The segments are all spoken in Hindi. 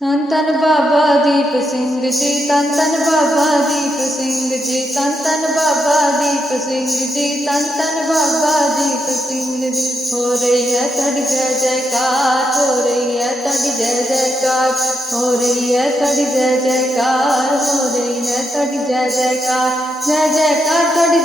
ਧੰਨ ਧੰਨ ਬਾਬਾ ਦੀਪ ਸਿੰਘ ਜੀ ਧੰਨ ਧੰਨ ਬਾਬਾ ਦੀਪ ਸਿੰਘ ਜੀ ਧੰਨ ਧੰਨ ਬਾਬਾ ਦੀਪ ਸਿੰਘ ਜੀ ਧੰਨ ਧੰਨ ਬਾਬਾ ਦੀਪ ਸਿੰਘ ਜੀ ਹੋ ਰਹੀ ਹੈ ਤੁਹਾਡੀ ਜੈ ਜੈਕਾਰ ਹੋ ਰਹੀ ਹੈ ਤੁਹਾਡੀ ਜੈ ਜੈਕਾਰ ਹੋ ਰਹੀ ਹੈ ਤੁਹਾਡੀ ਜੈ ਜੈਕਾਰ ਹੋ ਰਹੀ ਹੈ ਤੁਹਾਡੀ ਜੈ ਜੈਕਾਰ ਜੈ ਜੈਕਾਰ ਤੁਹਾਡੀ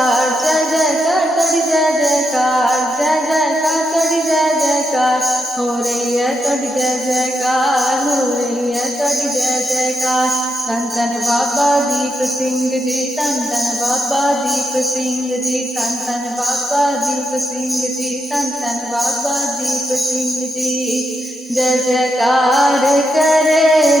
ਸਿੰਘ ਜੀ, ਧੰਨ ਧੰਨ ਬਾਬਾ ਦੀਪ ਸਿੰਘ ਜੀ, ਧੰਨ ਧੰਨ ਬਾਬਾ ਦੀਪ ਸਿੰਘ ਜੀ। ਜੈ ਜੈਕਾਰ ਕਰੇ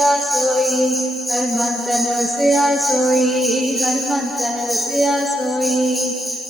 ਰਸਿਆ ਸੋਈ ਹਰ ਮੰਤਨ ਰਸਿਆ ਸੋਈ ਹਰ ਮੰਤਨ ਰਸਿਆ ਸੋਈ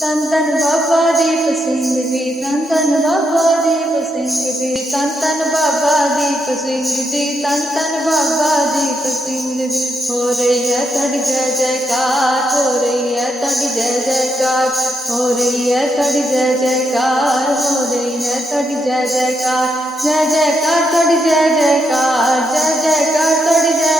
ਧੰਨ ਧੰਨ ਬਾਬਾ ਦੀਪ ਸਿੰਘ ਜੀ ਧੰਨ ਧੰਨ ਬਾਬਾ ਦੀਪ ਸਿੰਘ ਜੀ ਧੰਨ ਧੰਨ ਬਾਬਾ ਦੀਪ ਸਿੰਘ ਜੀ ਧੰਨ ਧੰਨ ਬਾਬਾ ਦੀਪ ਸਿੰਘ ਜੀ ਹੋ ਰਹੀ ਹੈ ਤੁਹਾਡੀ ਜੈ ਜੈਕਾਰ ਹੋ ਰਹੀ ਹੈ ਤੁਹਾਡੀ ਜੈ ਜੈਕਾਰ ਹੋ ਰਹੀ ਹੈ ਤੁਹਾਡੀ ਜੈ ਜੈਕਾਰ ਹੋ ਰਹੀ ਹੈ ਤੁਹਾਡੀ ਜੈ ਜੈਕਾਰ ਜੈ ਜੈਕਾਰ ਤੁਹਾਡੀ ਜੈ ਜੈਕਾਰ ਜੈ ਜੈਕਾਰ ਤੁਹਾਡੀ ਜੈ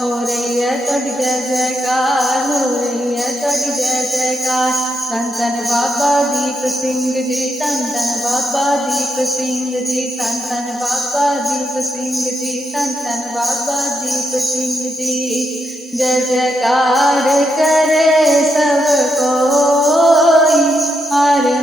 हो रही है तोड़ी जय जयकार, हो रही है तोड़ी जय जयकार। धन धन बाबा दीप सिंह जी धन धन बाबा दीप सिंह जी धन धन बाबा दीप सिंह जी धन बाबा दीप सिंह जी। जयकार करे सब कोई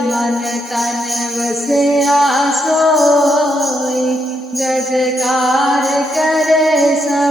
मन तन बसे आसो।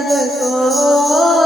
जगतो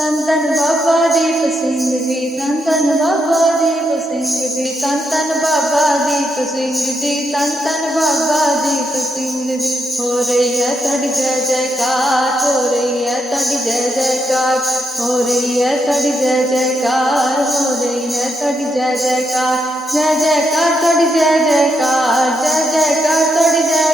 तन बाबा दीप सिंह जी तन तन बाबा दीप सिंह जी तन तन बाबा दीप सिंह जी तन तन बाबा दीप सिंह जी। हो रही है तड़ी जय जयकार, हो रही है तड़ी जय जयकार, हो रही है तड़ी जय जयकार, हो रही है तड़ी जय जयकार। जय जयकार, तड़ी जय जयकार।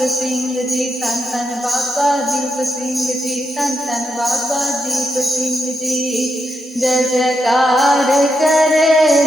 ਦੀਪ ਸਿੰਘ ਜੀ, ਧੰਨ ਧੰਨ ਬਾਬਾ ਦੀਪ ਸਿੰਘ ਜੀ, ਧੰਨ ਧੰਨ ਬਾਬਾ ਦੀਪ ਸਿੰਘ ਜੀ। ਜੈ ਜੈਕਾਰ ਕਰੇ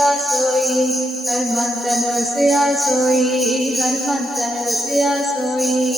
ਰਸਿਆ ਸੋਈ ਹਰ ਮੰਤਨ ਰਸਿਆ ਸੋਈ ਹਰ ਮੰਤਨ ਰਸਿਆ ਸੋਈ।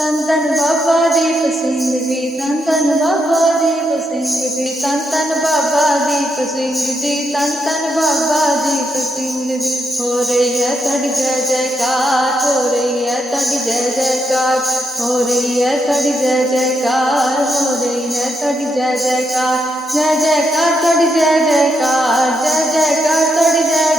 तन तन बाबा दीप सिंह जी तन तन बाबा दीप सिंह जी तन तन बाबा दीप सिंह जी तन तन बाबा दीप सिंह जी। हो रही है तड़ जय जयकार, हो रही है तड़ जय जयकार, हो रही है तड़ जय जयकार, हो रही है तड़ जय जयकार। जय जयकार, तड़ जय जयकार जय जयकार, तड़ जय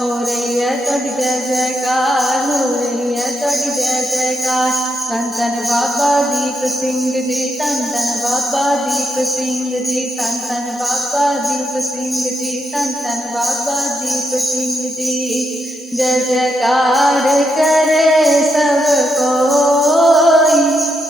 ਹੋ ਰਹੀ ਹੈ ਤੁਹਾਡੀ ਜੈ ਜੈਕਾਰ, ਹੋ ਰਹੀ ਹੈ ਤੁਹਾਡੀ ਜੈ ਜੈਕਾਰ। ਧੰਨ ਧੰਨ ਬਾਬਾ ਦੀਪ ਸਿੰਘ ਜੀ ਤਨ ਧੰਨ ਬਾਬਾ ਦੀਪ ਸਿੰਘ ਜੀ, ਧੰਨ ਧੰਨ ਬਾਬਾ ਦੀਪ ਸਿੰਘ ਜੀ, ਧੰਨ ਧੰਨ ਬਾਬਾ ਦੀਪ ਸਿੰਘ ਜੀ। ਜੈ ਜੈਕਾਰ ਕਰੇ ਸਭ ਕੋਈ,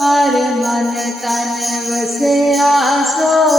ਹਰ ਮਨ ਤਨ ਵਸਿਆ ਸੋਈ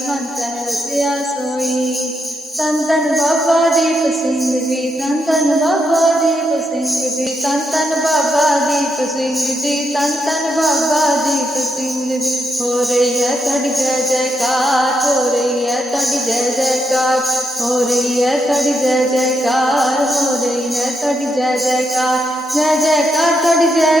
तन बाबा दीप सिंह जी तन बाबा दीप सिंह जी तन बाबा दीप सिंह जी तन बाबा दीप सिंह जी। हो रही है तड़ जय जयकार, हो रही है तड़ जय जयकार, हो रही है तड़ जय जयकार, हो रही है तड़ जय जयकार जय जयकार तड़ जय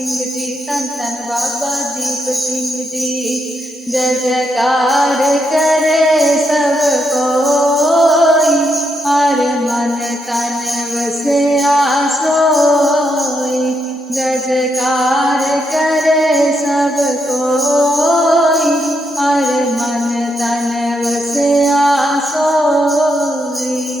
ਧੰਨ ਬਾਬਾ ਦੀਪ ਸਿੰਘ ਜੀ। ਜੈ ਜੈਕਾਰ ਕਰੇ ਸਭ ਕੋਈ। ਹਰ ਮਨ ਤਨ ਵਸਿਆ ਸੋਈ। ਜੈ ਜੈਕਾਰ ਕਰੇ ਸਭ ਕੋਈ। ਹਰ ਮਨ ਤਨ ਵਸਿਆ ਸੋਈ।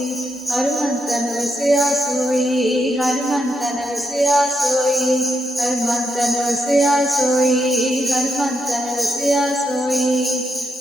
ਹਰ ਮਨ ਤਨ ਵਸਿਆ ਸੋਈ, ਹਰ ਮਨ ਤਨ ਵਸਿਆ ਸੋਈ। तन रसिया सोई हनुमन तन रसिया सोई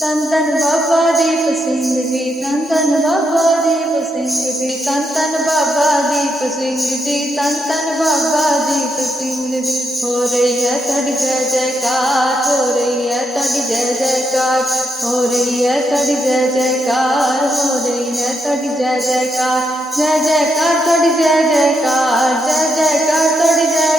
तन तन बाबा दीप सिंह जी तन तन बाबा दीप सिंह जी तन तन बाबा दीप सिंह जी तन तन बाबा दीप सिंह जी। हो रही है तड़ जय जयकार, हो रही है तड़ जय जयकार, हो रही है तड़ जय जयकार, हो रही है तड़ जय जयकार। जय जयकार, तड़ जय जयकार जय जयकार, तड़ जय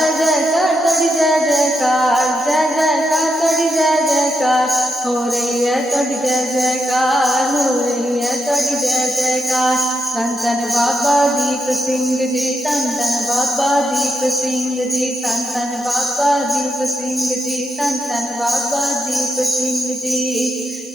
जय जयकार तड़ी जय जयकार जय जयकार तड़ी जय जयकार हो रही है तड़ी जय जयकार हो रही है तड़ी जय जयकार धन धन बाबा दीप सिंह जी धन धन बाबा दीप सिंह जी धन धन बाबा दीप सिंह जी धन धन बाबा दीप सिंह जी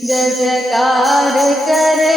जय जयकार करे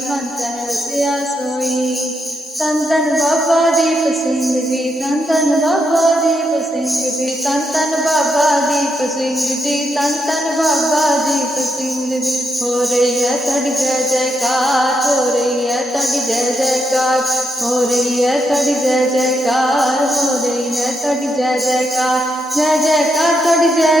तन तन बाबा दीप सिंह जी तन तन बाबा दीप सिंह जी तन तन बाबा दीप सिंह जी तन तन बाबा दीप सिंह जी। हो रही है तड़ जय जयकार, हो रही है तड़ जय जयकार, हो रही है तड़ जय जयकार, हो रही है तड़ जय जयकार। जय जयकार, तड़ जय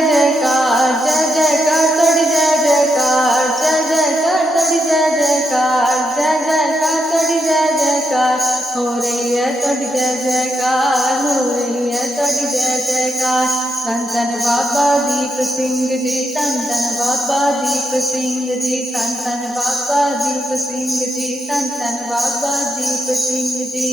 बाबा दीप सिंह जी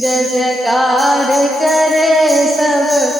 जय जयकार करे सब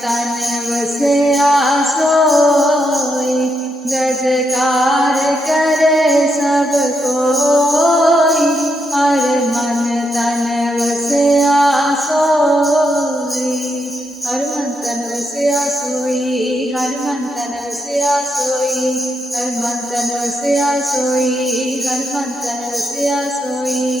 ਰਸਿਆ ਸੋਈ ਹਰ ਮੰਤਨ ਰਸਿਆ ਸੋਈ ਹਰ ਮੰਤਨ ਰਸਿਆ ਸੋਈ।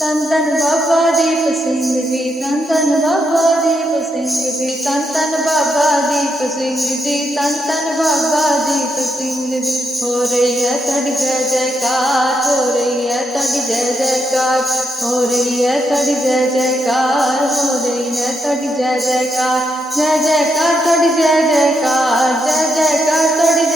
तन तन बाबा दीप सिंह जी तन तन बाबा दीप सिंह जी तन तन बाबा दीप सिंह जी तन तन बाबा दीप सिंह जी। हो रही है तड़ जय जयकार, हो रही है तड़ जय जयकार, हो रही है तड़ जय जयकार, हो रही है तड़ जय जयकार। जय जयकार तड़ जय जयकार जय जयकार तड़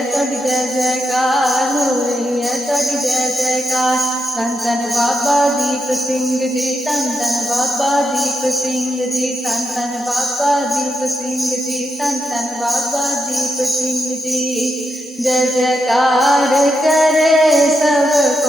ਹੈ ਤੁਹਾਡੀ ਜੈ ਜੈਕਾਰ ਹੋ ਰਹੀ ਹੈ ਤੁਹਾਡੀ ਜੈ ਜੈਕਾਰ। ਧੰਨ ਧੰਨ ਬਾਬਾ ਦੀਪ ਸਿੰਘ ਜੀ, ਧੰਨ ਧੰਨ ਬਾਬਾ ਦੀਪ ਸਿੰਘ ਜੀ, ਧੰਨ ਧੰਨ ਬਾਬਾ ਦੀਪ ਸਿੰਘ ਜੀ, ਧੰਨ ਤਨ ਬਾਬਾ ਦੀਪ ਸਿੰਘ ਜੀ। ਜੈ ਜੈਕਾਰ ਕਰੇ ਸਭ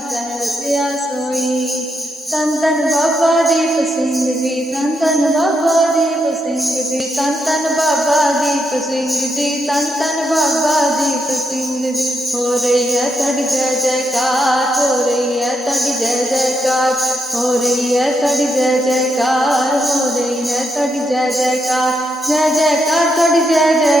तन बाबा दीप सिंह जी तन बाबा दीप सिंह जी तन बाबा दीप सिंह जी तन तन बाबा दीप सिंह जी। हो रही है तड़ जय जयकार, हो रही है तड़ जय जयकार, हो रही है तड़ जय जयकार, हो रही है तड़ जय जयकार जय जयकार तड़ जय जय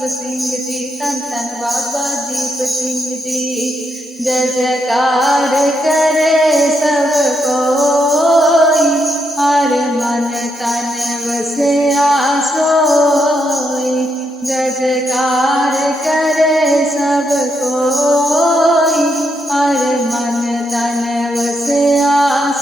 ਦੀਪ ਸਿੰਘ ਜੀ, ਧੰਨ ਧੰਨ ਬਾਬਾ ਦੀਪ ਸਿੰਘ ਜੀ। ਜੈ ਜੈਕਾਰ ਕਰੇ ਸਭ ਕੋਈ, ਹਰ ਮਨ ਤਨ ਵਸਿਆ ਸੋਈ। ਜੈ ਜੈਕਾਰ ਕਰੇ ਸਭ ਕੋਈ, ਹਰ ਮਨ ਤਨ ਵਸਿਆ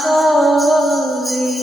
ਸੋਈ।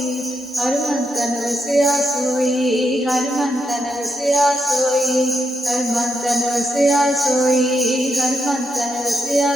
ਹਰ ਮਨ ਤਨ ਵਸਿਆ ਸੋਈ, ਹਰ ਮਨ ਤਨ ਵਸਿਆ ਸੋਈ। ਹਰ ਮਨ ਤਨ ਵਸਿਆ ਸੋਈ ਹਰ ਮਨ ਤਨ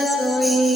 ਸੋਈ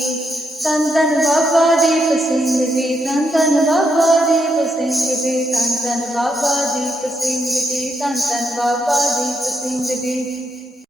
ਤਨ ਤਨ ਬਾਬਾ ਦੀਪ ਸਿੰਘ ਜੀ ਤਨ ਤਨ ਬਾਬਾ ਦੀਪ ਸਿੰਘ ਜੀ ਤਨ ਤਨ ਬਾਬਾ ਦੀਪ ਸਿੰਘ ਜੀ ਤਨ ਤਨ ਬਾਬਾ ਦੀਪ ਸਿੰਘ ਜੀ